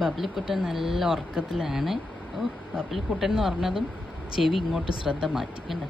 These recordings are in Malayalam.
ബബ്ലിക്കുട്ടൻ നല്ല ഉറക്കത്തിലാണ്. ഓ ബബ്ലിക്കുട്ടൻ എന്ന് പറഞ്ഞതും ചെവി ഇങ്ങോട്ട് ശ്രദ്ധ മാറ്റി കണ്ട?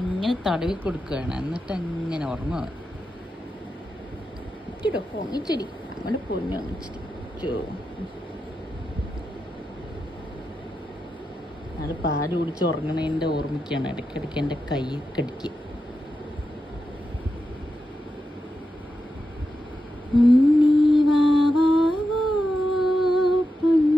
ഇങ്ങനെ തടവി കൊടുക്കുകയാണ്. എന്നിട്ട് അങ്ങനെ ഓർമ്മ ഇച്ചിടോ പൊങ്ങിച്ചെടി. നമ്മുടെ പൊന്നു ഒന്നിച്ചിരി ചോ. അത് പാൽ കുടിച്ച് ഉറങ്ങണതിന്റെ ഓർമ്മിക്കാണ് ഇടയ്ക്കിടയ്ക്ക് എന്റെ കൈ കടിക്കുക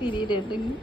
തിരിയിലുണ്ടെങ്കിൽ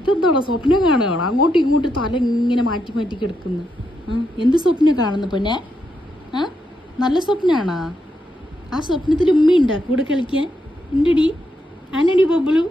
ഇതെന്താണോ സ്വപ്നം കാണുകയാണോ? അങ്ങോട്ടും ഇങ്ങോട്ടും തല ഇങ്ങനെ മാറ്റി മാറ്റി കിടക്കുന്നു. എന്ത് സ്വപ്നം കാണുന്നു പിന്നെ? നല്ല സ്വപ്നമാണോ ആ സ്വപ്നത്തിൽ ഉമ്മയുണ്ടാ കൂടെ കളിക്കാൻ? ഉണ്ടടി. ആനടി ബബ്ലു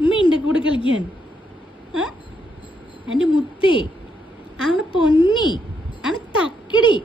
ഉമ്മയുണ്ട കൂടെ കളിക്കാൻ? ആ എന്റെ മുത്തേ. ആണ് പൊന്നി. ആണ് തക്കടി.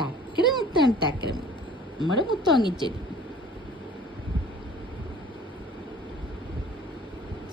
തക്കര മുത്താണ് തക്കര മുത്ത്. നമ്മുടെ മുത്തം വാങ്ങിച്ചത്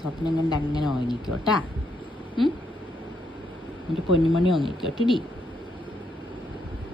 സ്വപ്നം കണ്ട് അങ്ങനെ ഓങ്ങിക്കോട്ടാ എന്നിട്ട് പൊന്നുമണി വാങ്ങിക്കോട്ടടി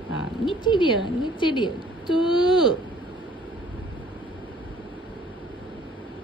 ആ അങ്ങിച്ചെടിയോ അങ്ങിച്ചെടിയോ തൂ.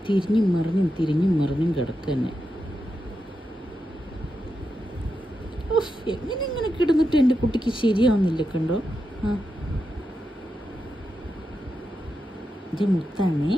തിരിഞ്ഞും മറിഞ്ഞും തിരിഞ്ഞും മറിഞ്ഞും കിടക്കുക തന്നെ എങ്ങനെ ഇങ്ങനെ കിടന്നിട്ട് എന്റെ കുട്ടിക്ക് ശരിയാവുന്നില്ല കണ്ടോ? ആ. ഇത് മുത്താണേ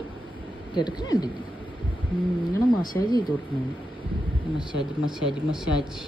ഇങ്ങനെ മസാജ് ചെയ്ത് കൊടുക്കണം. മസാജ് മസാജ് മസാജ്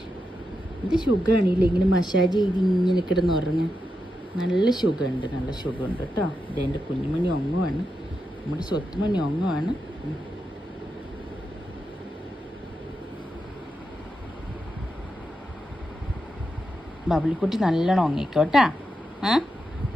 ഇത് സുഖമാണില്ല ഇങ്ങനെ മസാജ് ചെയ്ത് ഇങ്ങനെ കിടന്ന് ഉറങ്ങാൻ നല്ല സുഖമുണ്ട് നല്ല സുഖമുണ്ട് കേട്ടോ ഇത് എന്റെ കുഞ്ഞുമണി ഒങ്ങുമാണ് നമ്മുടെ സ്വത്തുമണി വേണം ബബിളിക്കുട്ടി നല്ലോണം ഉങ്ങിക്കോട്ടാ ആ?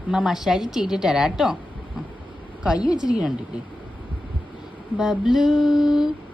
അമ്മ മസാജ് ചെയ്തിട്ട് തരാം കേട്ടോ കൈ വെച്ചിരിക്കുന്നുണ്ടില്ലേ? Blue.